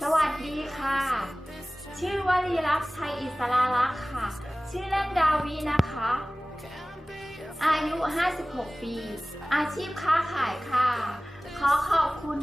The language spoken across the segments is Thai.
สวัสดีค่ะ ชื่อวลีรักษ์ชัยอิสราลักษ์ค่ะ ชื่อเล่นดาวินะคะ อายุ 56 ปี อาชีพค้าขายค่ะ ขอขอบคุณ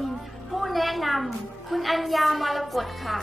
ผู้แนะนำคุณอัญญามรกตค่ะ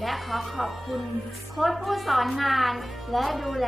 และขอขอบคุณโค้ชผู้สอนงาน และดูแล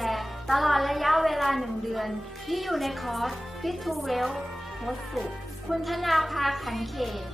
ตลอดระยะเวลาหนึ่งเดือน ที่อยู่ในคอร์ส Fit to Well โค้ชสุคุณธนาภาขันเขต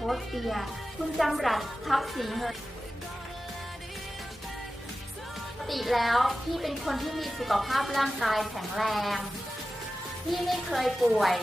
โค้ชเปีย คุณจำรัดทับสีเงินปกติแล้วพี่เป็นคนที่มีสุขภาพร่างกายแข็งแรง พี่ไม่เคยป่วย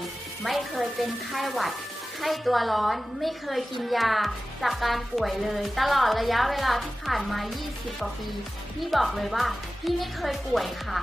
ไม่เคยเป็นไข้หวัด ไข้ตัวร้อน ไม่เคยกินยา จากการป่วยเลย ตลอดระยะเวลาที่ผ่านมา 20 กว่าปี พี่บอกเลยว่า พี่ไม่เคยป่วยค่ะ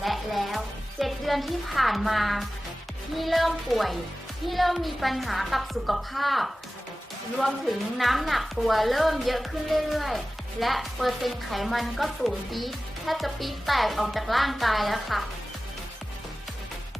และแล้ว 7 เดือนที่ผ่านมา พี่เริ่มป่วย พี่เริ่มมีปัญหากับสุขภาพ รวมถึงน้ำหนักตัวเริ่มเยอะขึ้นเรื่อยๆ และเปอร์เซ็นต์ไขมันก็สูงปี๊ดแทบจะปี๊ดแตกออกจากร่างกายแล้วค่ะ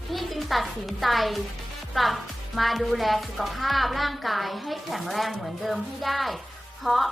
พี่จึงตัดสินใจกลับมาดูแลสุขภาพร่างกายให้แข็งแรงเหมือนเดิมให้ได้ เพราะ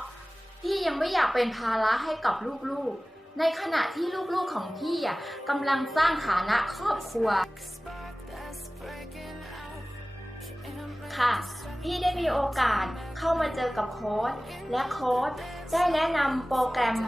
พี่ยังไม่อยากเป็นภาระให้กับลูกๆ ในขณะที่ลูกๆของพี่อะกำลังสร้างฐานะครอบครัว ค่ะ พี่ได้มีโอกาสเข้ามาเจอกับโค้ชและโค้ชได้แนะนำโปรแกรม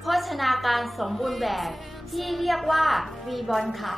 โภชนาการสมบูรณ์แบบที่เรียกว่า v b o n ค่ะ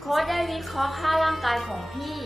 โค้ชได้วิเคราะห์ค่าร่างกายของพี่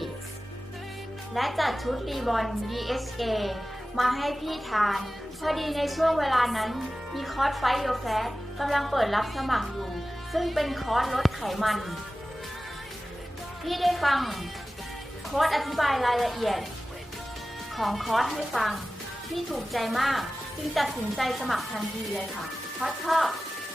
และจัดชุด v b o n DHA มาให้พี่ทาน พอดีในช่วงเวลานั้น มีคอร์สไฟโอแฟตกำลังเปิดรับสมัครอยู่ ซึ่งเป็นคอร์สลดไขมัน พี่ได้ฟัง โค้ดอธิบายรายละเอียด ของคอร์สให้ฟังพี่ถูกใจมาก จึงตัดสินใจสมัครทันทีเลยค่ะ เพราะชอบ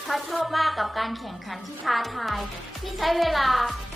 เพราะชอบมากกับการแข่งขันที่ท้าทาย ที่ใช้เวลา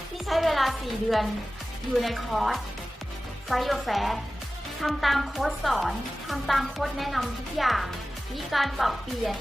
ที่ใช้เวลา 4 เดือน อยู่ในคอร์สไฟโอแฟสทำตามโค้ดสอนทำตามโค้ดแนะนำทุกอย่าง มีการปรับเปลี่ยน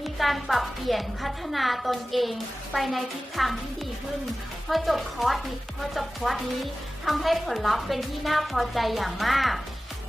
มีการปรับเปลี่ยนพัฒนาตนเองไปในทิศทางที่ดีขึ้น พอจบคอร์สนี้พอจบคอร์สนี้ ทำให้ผลลัพธ์เป็นที่น่าพอใจอย่างมาก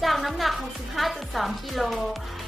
จากน้ำหนัก 65.2 กิโล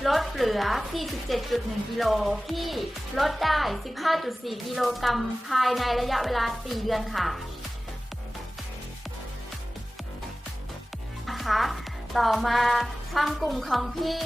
ลดเหลือ 47.1 กิโล ที่ลดได้ 15.4 กิโลกรัมภายในระยะเวลา 4 เดือนค่ะนะคะต่อมาทางกลุ่มของพี่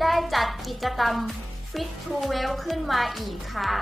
ได้จัดกิจกรรม Fit to Well ขึ้นมาอีกค่ะ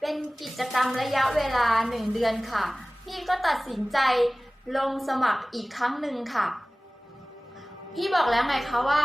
เป็นกิจกรรมระยะเวลา 1 เดือนค่ะ พี่ก็ตัดสินใจ ลงสมัครอีกครั้งหนึ่งค่ะ พี่บอกแล้วไงคะว่า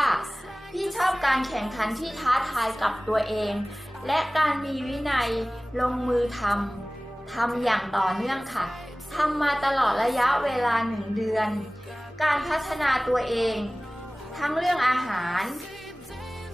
พี่ชอบการแข่งขันที่ท้าทายกับตัวเอง และการมีวินัยลงมือทำทำอย่างต่อเนื่องค่ะทำมาตลอดระยะเวลาหนึ่งเดือน การพัฒนาตัวเอง ทั้งเรื่องอาหาร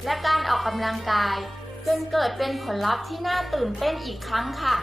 และการออกกำลังกายจนเกิดเป็นผลลัพธ์ที่น่าตื่นเต้นอีกครั้งค่ะ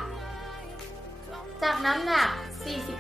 จากน้ำหนัก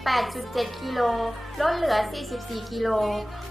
48.7 กิโลลดเหลือ 44 กิโล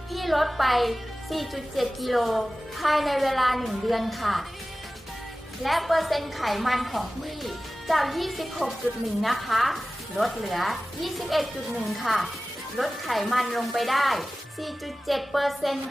พี่ลดไป 4.7 กิโล ภายในเวลา 1 เดือนค่ะ และเปอร์เซ็นต์ไขมันของพี่จาก 26.1 นะคะ ลดเหลือ 21.1 ค่ะ ลดไขมันลงไปได้ 4.7เปอร์เซ็นต์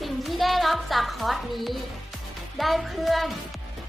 สิ่งที่ได้รับจากคอร์สนี้ ได้เพื่อน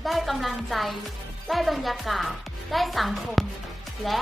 ได้กำลังใจ ได้บรรยากาศ ได้สังคม และ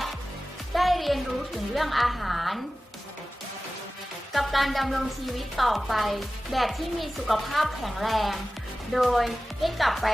ได้เรียนรู้ถึงเรื่องอาหาร กับการดำรงชีวิตต่อไป แบบที่มีสุขภาพแข็งแรง โดยไม่กลับไป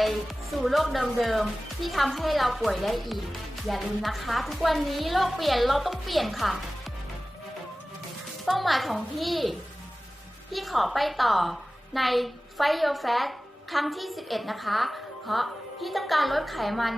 สู่โลกเดิมๆ ที่ทำให้เราป่วยได้อีก อย่าลืมนะคะ ทุกวันนี้โลกเปลี่ยนเราต้องเปลี่ยนค่ะ เป้าหมายของพี่ พี่ขอไปต่อใน Fight Your Fat ครั้งที่ 11 นะคะ เพราะพี่ต้องการลดไขมัน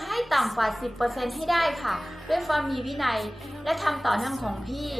ให้ต่ำกว่า 10%ให้ได้ค่ะ ด้วยความมีวินัยและทำต่อเนื่องของพี่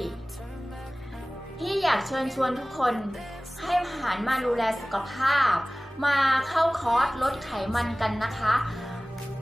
พี่อยากเชิญชวนทุกคนให้หันมาดูแลสุขภาพ มาเข้าคอร์สลดไขมันกันนะคะ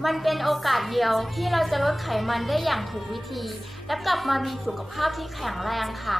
มันเป็นโอกาสเดียวที่เราจะลดไขมันได้อย่างถูกวิธี และกลับมามีสุขภาพที่แข็งแรงค่ะ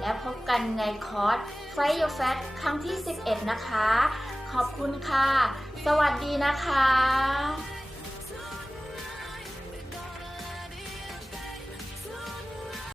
และพบกันในคอร์ส Fight Your Fat ครั้งที่ 11 นะคะ ขอบคุณค่ะ สวัสดีนะคะ